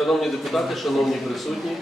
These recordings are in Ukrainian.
Шановні депутати, шановні присутні,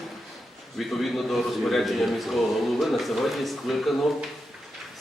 відповідно до розпорядження міського голови на сьогодні скликано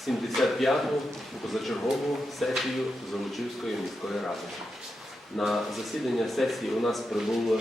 75-ту позачергову сесію Золочівської міської ради. На засідання сесії у нас прибуло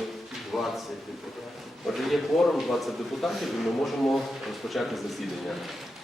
20 депутатів. Отже, є кворум 20 депутатів, і ми можемо розпочати засідання.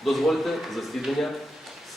Дозвольте засідання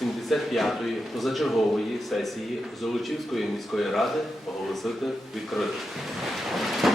75-ї позачергової сесії Золочівської міської ради оголосити відкритим.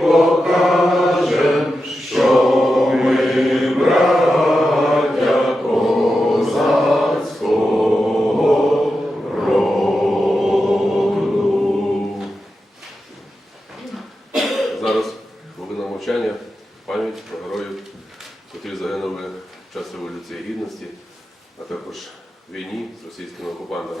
а також війні з російськими окупантами.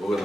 були.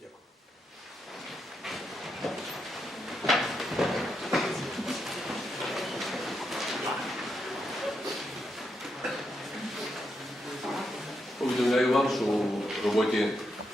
Дякую. Повідомляю вам, що у роботі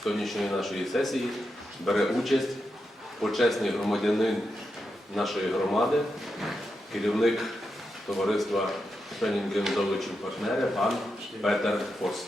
сьогоднішньої нашої сесії бере участь почесний громадянин нашої громади, керівник товариства Шенінген Золочів партнери, пан Петер Фос.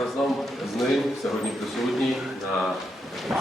Разом з ним сьогодні присутній на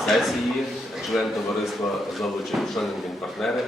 сесії член товариства Золочів Шенінген партнери,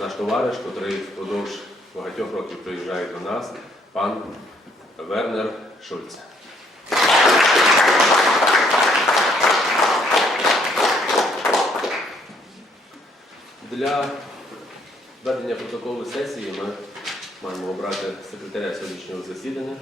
наш товариш, який впродовж багатьох років приїжджає до нас, пан Вернер Шульце. Для ведення протоколу сесії ми маємо обрати секретаря сьогоднішнього засідання.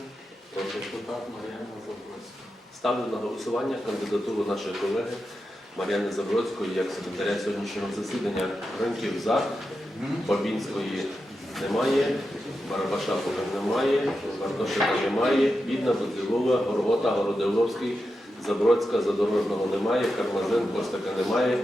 Ставлю на голосування кандидатуру нашої колеги Мар'яни Забродської як секретаря сьогоднішнього засідання. Гранків за, Бабінської немає, Барабаша поки немає, Бартошика немає, Бідна, Будзілова, Горгота, Городиловський, Забродська, Задорожного немає, Кармазин, Костака немає,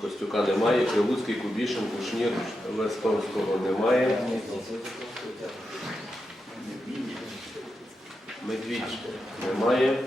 Костюка немає, Кривуцький, Кубішин, Кушнір, Лесковського немає. Медвідь немає.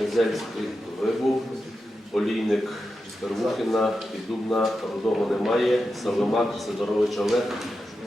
Мезельський вибув. Олійник Первухіна, Піддубна, Рудого немає, Савимак, Сидорович Олег,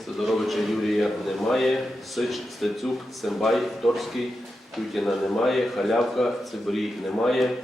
Сидоровича Юрія немає, Сич, Стецюк, Сембай, Торський, Тютіна немає, Халявка, Циборій немає,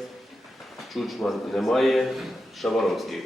Чучман немає, Шаваровський.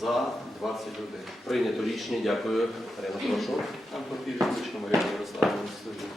За 21. Прийнято рішення, дякую. Арина, прошу. Там папір ручка Мар'яна Ярославівна служить.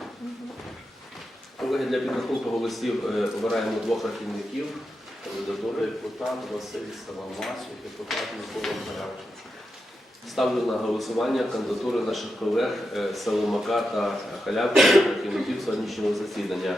Колеги, для підрахунку голосів е, обираємо двох рахівників. Кандидатури. Депутат Василь Саламас і депутат Микола Халявчик. Ставлю на голосування кандидатури наших колег е, Селимака та Халявки рахівників сьогоднішнього засідання.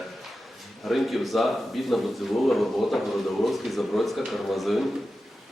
Ринків за, Бідна, Буцевола, Горбота, Городовський, Забродська, Кармазин,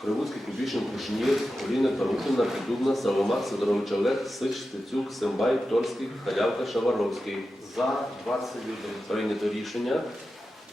Кривуцький, Кубішин, Кушнір, Оліна, Парухина, Піддубна, Салимак, Сидорович Олег, Сич, Стецюк, Сембай, Торський, Халявка, Шаваровський. За 21. Прийнято рішення.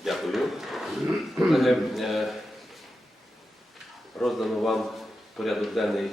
Дякую. Колеги, е, роздано вам порядок денний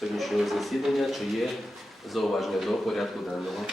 сьогоднішнього засідання. Чи є зауваження до порядку денного?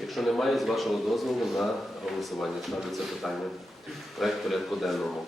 Якщо немає, з вашого дозволу на голосування це питання. Проект порядку денного.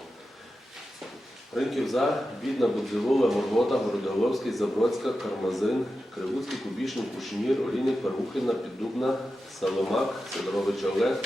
Ринків за, Бідна, Будзивола, Горгота, Городоловський, Забродська, Кармазин, Кривуцький, Кубішин, Кушнір, Олійник, Перухина, Піддубна, Саломак, Сидорович Олег,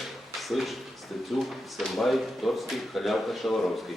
Сич, Стецюк, Сембай, Торський, Халявка, Шаваровський.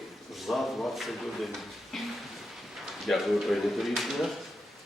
За 21. Дякую, прийнято рішення.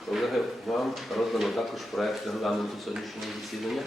Колеги, вам роздано також проект регламенту сьогоднішнього засідання.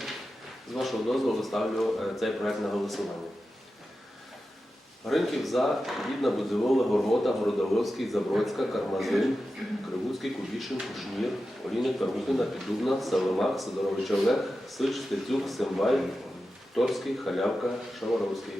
З вашого дозволу ставлю е, цей проект на голосування. Ринків за Бідна, Будзивола, Горгота, Городовський, Забродська, Кармазин, Кривуцький, Кубішин, Кушнір, Олійник, Каргутина, Піддубна, Салимак, Сидорович Олег, Сич, Стецюк, Сембай, Торський, Халявка, Шаваровський.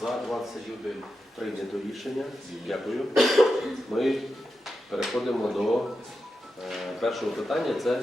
За 21. Прийнято рішення. Дякую. Ми переходимо до е, першого питання. Це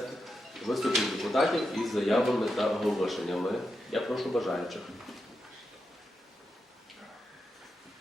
виступи депутатів із заявами та оголошеннями. Я прошу бажаючих.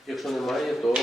Якщо немає, то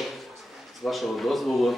з вашого дозволу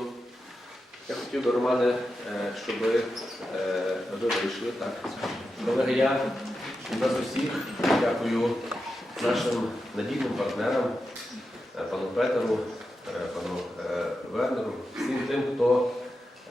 я хотів би, Романе, е, щоб е, ви вийшли. Так. Колеги, я вас усіх дякую нашим надійним партнерам, пану Петеру, е, пану е, Вернеру, всім тим, хто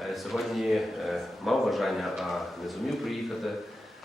е, сьогодні е, мав бажання, а не зумів приїхати.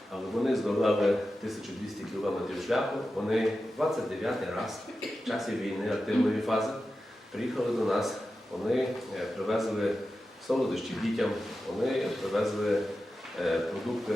Але вони здолали 1200 кілометрів шляху. Вони 29-й раз в часі війни активної фази приїхали до нас. Вони е, привезли солодощі дітям, вони привезли е, продукти,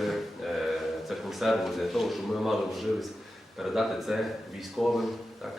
це консерву для того, щоб ми мали можливість передати це військовим. Так?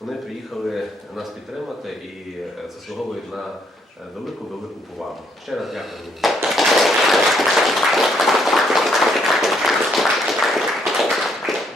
Вони приїхали нас підтримати і заслуговують на велику-велику повагу. Ще раз дякую.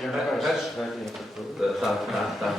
Ja, Перш- persz. Е, Так, так, так.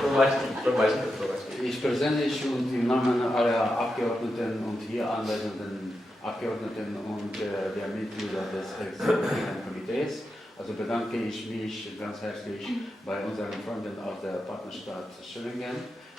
Пробачте, пробачте, пробачте. Ich persönlich und im Namen aller Abgeordneten und hier anwesenden Abgeordneten und äh, der Mitglieder des Exekutiven Komitees, also bedanke ich mich ganz herzlich bei unseren Freunden aus der Partnerstadt Schillingen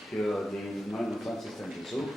für den 29. Besuch.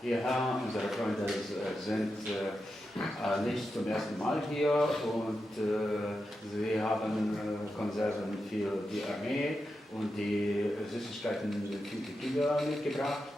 Hierher, unsere Freunde äh, sind äh, äh, nicht zum ersten Mal hier und äh, sie haben äh, Konserven für die Armee und die Süßigkeiten für die Kinder mitgebracht.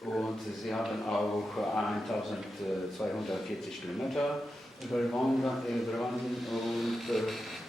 Und sie haben auch 1240 Kilometer überwunden und äh,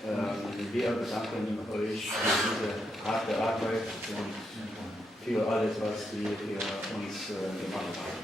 ähm, wir bedanken euch für diese harte Arbeit und für alles, was ihr für uns äh, gemacht habt.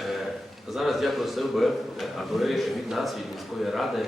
Е, Зараз я просив би, аби від нас, від міської ради,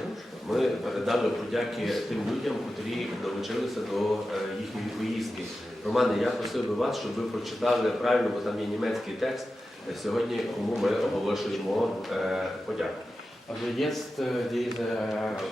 ми передали подяки тим людям, котрі долучилися до їхньої поїздки. Романе, я просив би вас, щоб ви прочитали правильно, бо там є німецький текст. Сьогодні кому ми оголошуємо подяку. Also jetzt diese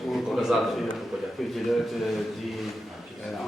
Urkunde für, für die Leute, die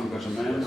Engagement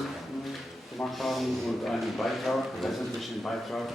gemacht haben und einen Beitrag, wesentlichen Beitrag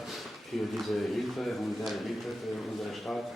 für diese Hilfe, und unsere Hilfe für unsere Stadt.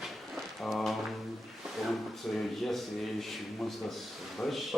Ähm, und äh, jetzt, ich muss das Deutsch.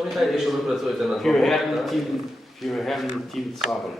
Für Herrn, Team, Zabel.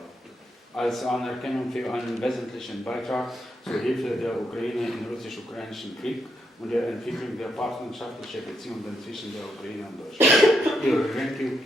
Als Anerkennung für einen wesentlichen Beitrag zur Hilfe der Ukraine im russisch-ukrainischen Krieg und der Entwicklung der partnerschaftlichen Beziehungen zwischen der Ukraine und Deutschland. Ihr Ranking.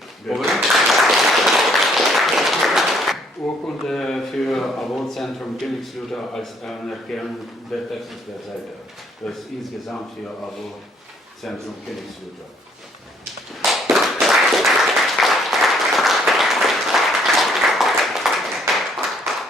Urkunde für Abo-Zentrum Königsluther als Anerkennung der Textes der Seite. Das ist insgesamt für Abo-Zentrum Königsluther.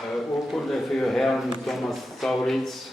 Äh, Urkunde für Herrn Thomas Zauritz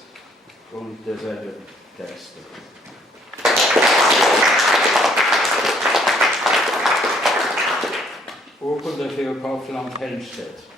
und derselbe Text. Urkunde für Kaufland Helmstedt.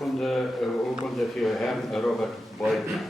Und die letzte Kunde, äh, Urkunde für Herrn Robert Beutner.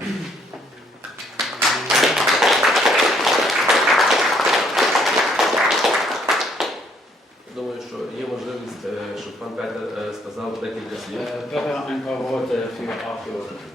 Думаю, що є можливість, е, щоб пан Петер е, сказав декілька слів. Äh, Daher ein paar Worte für Abgeordnete.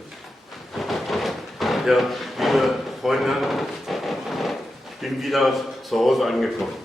Ja, liebe Freunde, bin wieder zu Hause angekommen.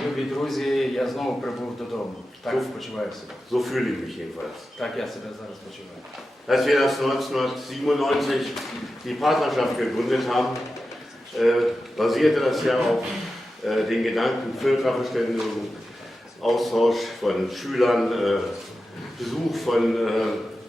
Е, Любі друзі, я знову прибув додому. Так почуваю себе. So fühle ich mich jedenfalls. Так я себе зараз почуваю. Als wir das 1997 die Partnerschaft gegründet haben, äh, basierte das ja auf äh, den Gedanken Völkerverständigung, Austausch von Schülern, äh, Besuch von, äh,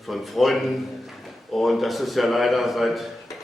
von Freunden. Und das ist ja leider seit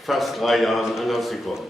fast drei Jahren anders gekommen.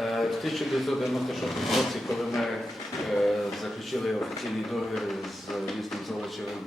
Е, В 1996 році, коли ми е, заключили офіційний договір з містом Золочевим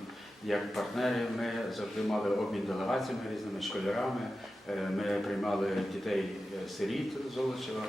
як партнери, ми завжди мали обмін делегаціями різними школярами. Е, Ми приймали дітей е, сиріт Золочева,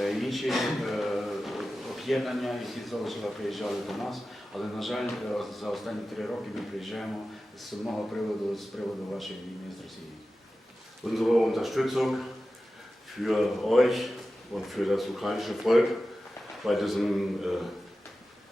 Е, інші е, об'єднання, які з Золочева приїжджали до нас. Але, на жаль, е, за останні три роки ми приїжджаємо з сумного приводу, з приводу вашої війни з Росією. Unsere Unterstützung für euch und für das ukrainische Volk bei diesem äh,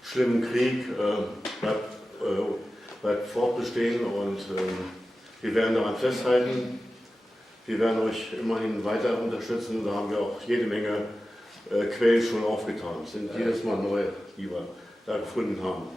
schlimmen Krieg äh, bleibt, äh, bleibt fortbestehen und äh, wir werden daran festhalten. Wir werden euch immerhin weiter unterstützen. Da haben wir auch jede Menge äh, Quellen schon aufgetan. Es sind jedes Mal neue, die wir da gefunden haben.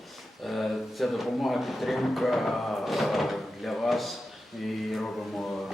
Е, Ця допомога, підтримка е, для вас. Ми робимо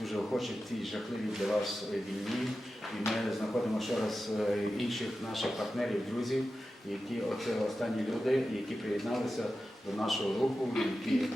дуже охоче в цій жахливій для вас війні. І ми знаходимо ще раз е, інших наших партнерів, друзів, які оце останні люди, які приєдналися до нашого руху, які е,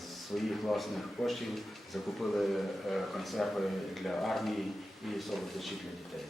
з своїх власних коштів закупили е, консерви для армії і солодощі для дітей.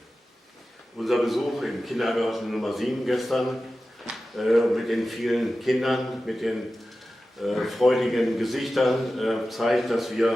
Unser Besuch im Kindergarten Nummer 7 gestern äh, mit den vielen Kindern, mit den äh, freudigen Gesichtern äh, zeigt, dass wir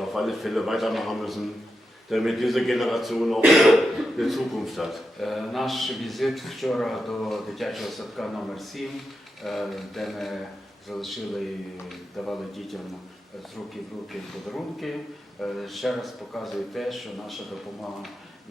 auf alle Fälle weitermachen müssen, damit diese Generation auch eine Zukunft hat. Е, Наш візит вчора до дитячого садка номер 7 е, де ми залишили давали дітям з руки в руки подарунки, е, ще раз показує те, що наша допомога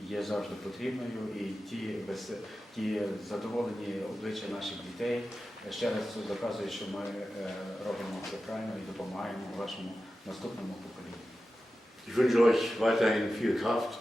є завжди потрібною, і ті, вес- ті задоволені обличчя наших дітей ще раз доказує, що ми робимо це правильно і допомагаємо вашому наступному поколінню. Ich wünsche euch weiterhin viel Kraft,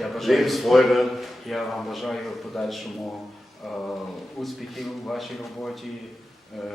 Я бажаю Lebensfreude Я вам бажаю в подальшому е, успіхів у вашій роботі, е,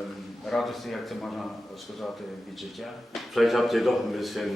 радості, як це можна сказати, від життя. Vielleicht habt ihr doch ein bisschen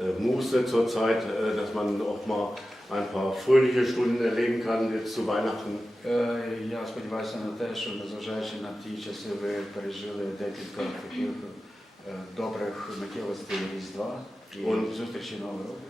äh, Muße zurzeit, äh, dass man auch mal ein paar fröhliche Stunden erleben kann jetzt zu Weihnachten. Е, Я сподіваюся на те, що незважаючи на ті часи, ви пережили декілька таких е, добрих миттєвостей Різдва і Он- зустрічі Нового року.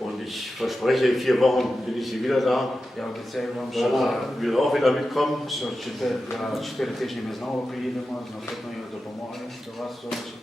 Und ich verspreche, in vier Wochen bin ich hier wieder da. Я обіцяю вам, що, Ich will auch wieder mitkommen. що чотири, за чотири тижні ми знову приїдемо з наступною допомогою до вас, Солочі.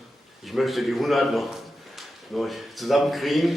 Ich möchte die 100 noch, noch zusammenkriegen.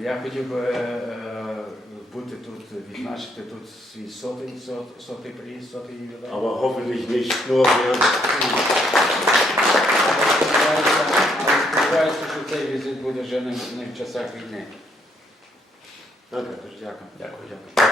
Я хотів би е, бути тут, відзначити тут свій сотий, сот- сотий приїзд, сотий ювілей. Aber hoffentlich nicht nur während, Але сподіваюся, що цей візит буде вже не, не в часах війни. Добре. Тож дякую. Дякую, дякую.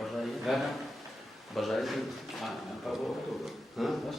Бажаю. Бажаєте? Бажаю. а, Павло? Вас?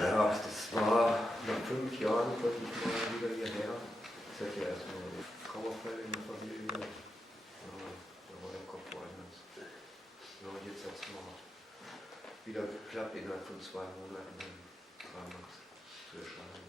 Ja, das war nach fünf Jahren konnte ich mal wieder hierher. Ich hatte ja erstmal eine Trauerfall in der Familie. Ja, da war der Kopf woanders. Ja, und jetzt hat es mal wieder geklappt, innerhalb von zwei Monaten den Dramax zu erscheinen.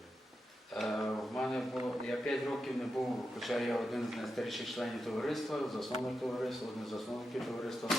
Е, В мене було, я 5 років не був, хоча я один з найстаріших членів товариства, засновник товариства, один з засновників товариства.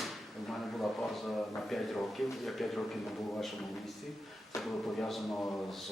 У мене була пауза на 5 років. Я 5 років не був у вашому місті. Це було пов'язано з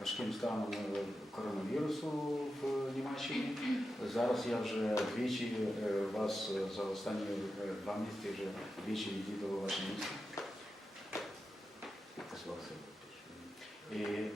важким станом коронавірусу в Німеччині. Зараз я вже двічі е, вас за останні е, два місяці вже двічі war sehr gut. І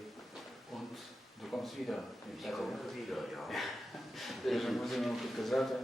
kommst wieder. Я вже будемо підказати.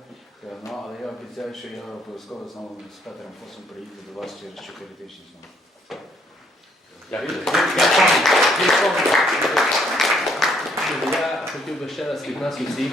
Е, Ну, але я обіцяю, що я обов'язково знову з Петром Фосом приїду до вас через 4 тижні знову. Дякую. Я хотів би ще раз від нас усіх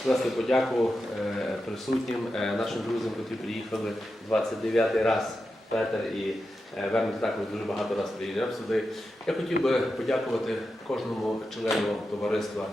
скласти подяку е, присутнім е, нашим друзям, які приїхали 29 раз. Петер і е, також дуже багато разів приїжджав сюди. Я хотів би подякувати кожному члену товариства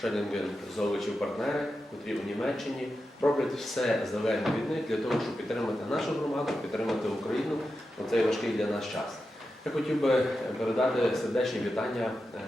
Шеннінген Золочів партнери, котрі у Німеччині роблять все залежне від них для того, щоб підтримати нашу громаду, підтримати Україну у цей важкий для нас час. Я хотів би передати сердечні вітання е,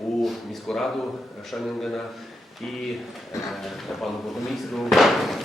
у міську раду Шенінгена і е, пану бургомістру,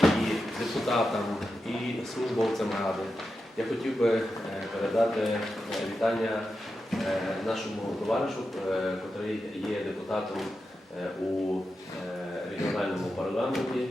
і депутатам, і службовцям ради. Я хотів би е, передати е, вітання е, нашому товаришу, котрий є депутатом у регіональному парламенті.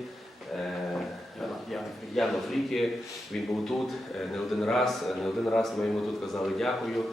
Яно Фріки, він був тут не один раз. Не один раз ми йому тут казали дякую.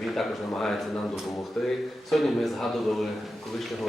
Він також намагається нам допомогти. Сьогодні ми згадували колишнього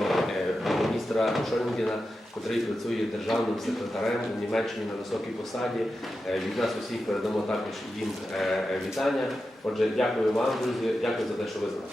міністра Шорингена, який працює державним секретарем у Німеччині на високій посаді. Е, Від нас усіх передамо також їм е, е, вітання. Отже, дякую вам, друзі. Дякую за те, що ви з нами.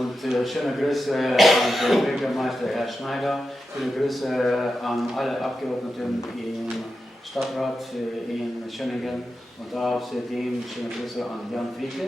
Und äh, schöne Grüße an den Bürgermeister Herr Schneider, schöne Grüße an alle Abgeordneten im Stadtrat äh, in Schöningen und außerdem schöne Grüße an Jan Frieke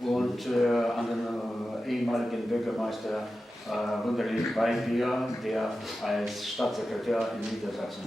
und äh, an den äh, ehemaligen Bürgermeister äh, Wunderlich Weinbier, der als Stadtsekretär in Niedersachsen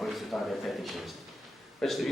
heutzutage tätig ist. Бачите,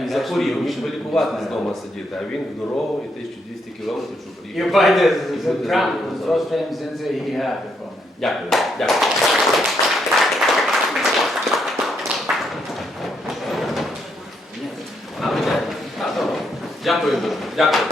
він захворів, міг би лікуватись знаю. вдома сидіти, а він в дорогу і 1200 кілометрів, щоб приїхав. sind krank und trotzdem sind Sie hierher gekommen. Дякую. Дякую. Дякую дуже. Дякую.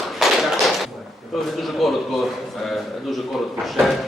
Дуже- Дуже коротко, е, дуже коротко ще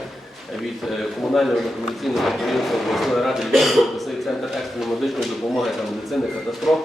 від е, комунального комерційного підприємства обласної ради Львівської обласний центр екстреної медичної допомоги та медицини катастроф.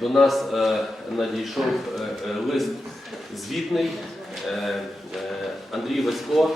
До нас е, надійшов е, лист звітний Андрій Васько,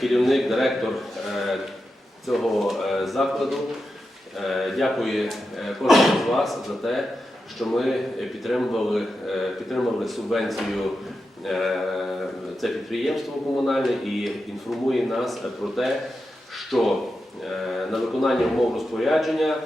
керівник, директор цього закладу. Дякую е, кожному з вас за те, що ми підтримували, підтримували субвенцію це підприємство комунальне і інформує нас про те, що е, на виконання умов розпорядження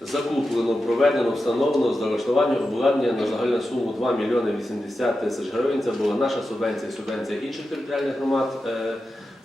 закуплено, проведено, встановлено з налаштування обладнання на загальну суму 2 мільйони 80 тисяч гривень. Це була наша субвенція субвенція інших територіальних громад е,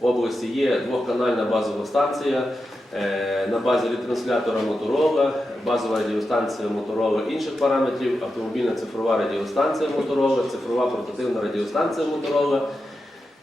області. Є двохканальна базова станція е, на базі ретранслятора Моторола, базова радіостанція Моторола інших параметрів, автомобільна цифрова радіостанція Моторола, цифрова портативна радіостанція Моторола.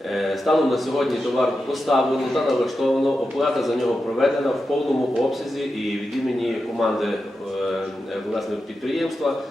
Е, Станом на сьогодні товар поставлено та налаштовано, оплата за нього проведена в повному обсязі і від імені команди е, власне підприємства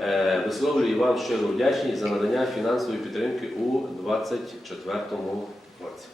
е, висловлюю вам щиро вдячність за надання фінансової підтримки у 2024 році.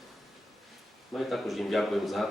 І також їм дякуємо за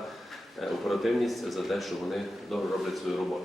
оперативність, за те, що вони добре роблять свою роботу.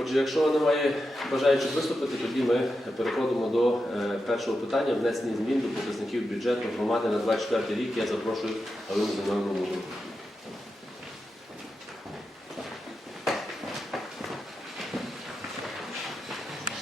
Отже, якщо немає бажаючих виступити, тоді ми переходимо до е, першого питання внесення змін до показників бюджету громади на 24 рік. Я запрошую Галину Зиновну Мудру.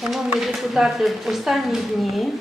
Шановні депутати, в останні дні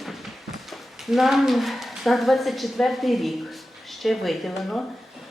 нам на 24 рік ще виділено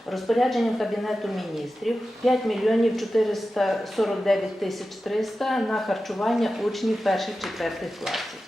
розпорядженням Кабінету міністрів 5 мільйонів 449 тисяч 300 на харчування учнів перших-четвертих класів.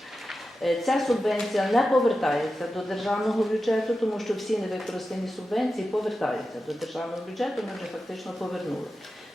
Е, Ця субвенція не повертається до державного бюджету, тому що всі невикористані субвенції повертаються до державного бюджету, ми вже фактично повернули.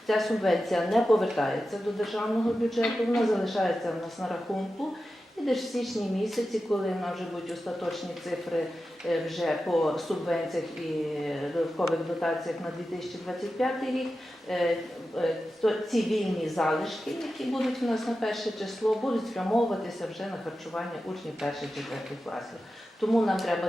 Ця субвенція не повертається до державного бюджету, вона залишається в нас на рахунку І десь в січні місяці, коли в нас вже будуть остаточні цифри е, вже по субвенціях і додаткових дотаціях на 2025 рік, е, е, то ці вільні залишки, які будуть у нас на перше число, будуть спрямовуватися вже на харчування учнів перших четвертих класів. Тому нам треба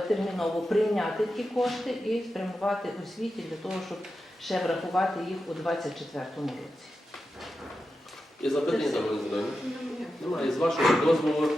терміново прийняти ті кошти і спрямувати освіті для того, щоб ще врахувати їх у 2024 році. Є запитання до Галини Немає. З вашого дозволу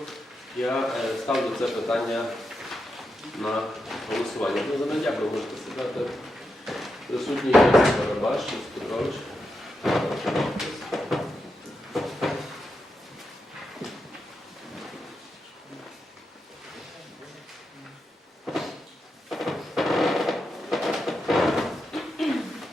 я е, ставлю це питання на голосування. Ну, за мене дякую, можете сідати. Присутній Йосип Барабаш, Петрович.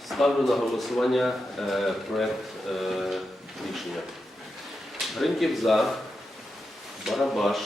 Ставлю на голосування е, проект е, рішення. Гриньків за, Барабаш,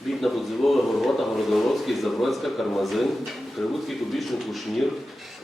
Бідна Будзивова, Горгота, Городоловський, Забродська, Кармазин, Кривуцький, Кубічний, Кушнір,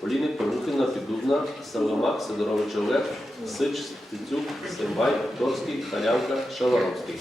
Олійник, Перухина, Піддубна, Саламак, Сидорович Олег, Сич, Стецюк, Сембай, Торський, Халянка, Шаваровський.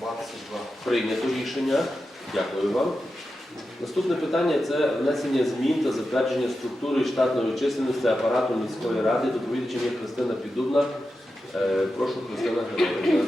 22. Прийнято рішення. Дякую вам. Наступне питання це внесення змін та затвердження структури і штатної численності апарату міської ради. Доповідачем є Христина Підубна. Е, Прошу Христина Григорівна.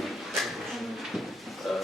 Е,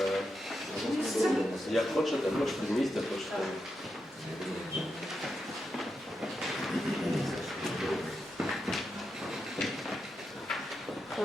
Як хочете, хочете місця, хочете. Е,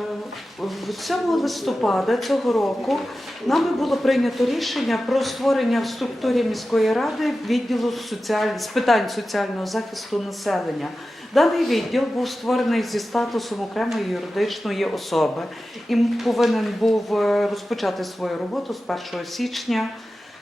7 листопада цього року нами було прийнято рішення про створення в структурі міської ради відділу соціаль... з питань соціального захисту населення. Даний відділ був створений зі статусом окремої юридичної особи і повинен був е, розпочати свою роботу з 1 січня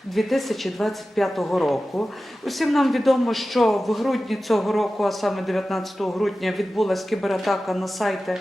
2025 року. Усім нам відомо, що в грудні цього року, а саме 19 грудня, відбулася кібератака на сайти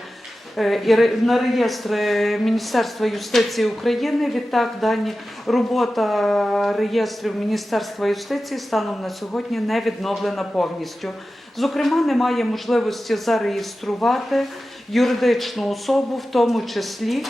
і ре- на реєстри Міністерства юстиції України. Відтак, дані робота реєстрів Міністерства юстиції станом на сьогодні не відновлена повністю. Зокрема, немає можливості зареєструвати юридичну особу, в тому числі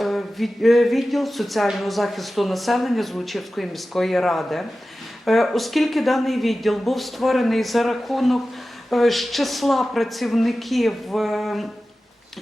е, е, відділ соціального захисту населення Злочівської міської ради. Е, Оскільки даний відділ був створений за рахунок е, з числа працівників е,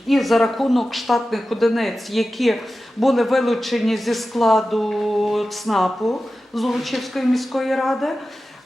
і за рахунок штатних одиниць, які були вилучені зі складу ЦНАПу Золочівської міської ради,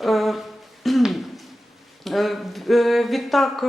е, е, е, відтак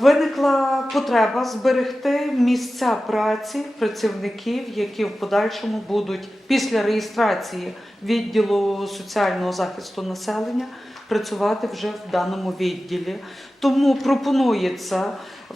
виникла потреба зберегти місця праці працівників, які в подальшому будуть після реєстрації відділу соціального захисту населення працювати вже в даному відділі. Тому пропонується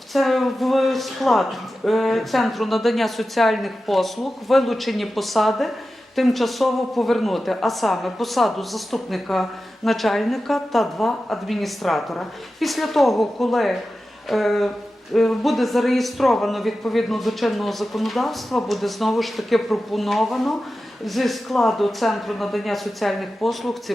це в склад е, центру надання соціальних послуг вилучені посади тимчасово повернути, а саме посаду заступника начальника та два адміністратора. Після того, коли е, е, буде зареєстровано відповідно до чинного законодавства, буде знову ж таки пропоновано зі складу центру надання соціальних послуг ці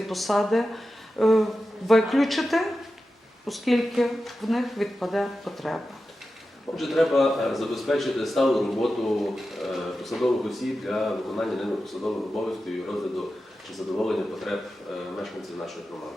посади виключити, оскільки в них відпаде потреба. Отже, треба е, забезпечити сталу роботу е, посадових осіб для виконання ними посадових обов'язків і розгляду чи задоволення потреб е, мешканців нашої громади.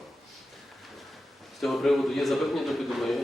З цього приводу є запитання до підумаю?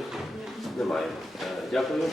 Немає. Е, Дякую. Е,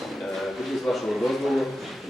Тоді з вашого дозволу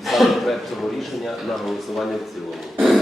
ставлю проект цього рішення на голосування в цілому.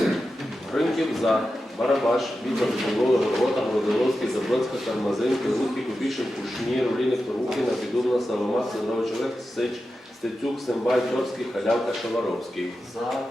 Ринків за Барабаш, Вітер, Шололи, Горгота, Городоловський, Заблоцька, Кармазин, Кирилський, Купішин, Кушнір, Олійник, Порухіна, Підубна, Саламак, Сидорович Олег, Сич, Стецюк, Сембай, Торський, Халявка, Шаваровський. За 22.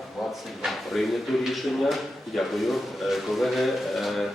Прийнято рішення. Дякую. Е, Колеги, е,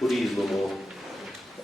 у різному.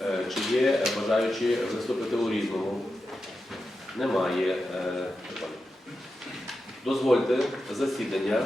Е, Чи є бажаючі виступити у різному? Немає. Е, Дозвольте засідання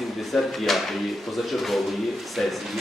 75-ї позачергової сесії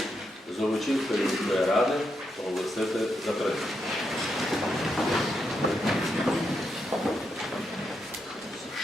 Золочівської міської ради оголосити закритим.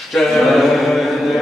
Ще не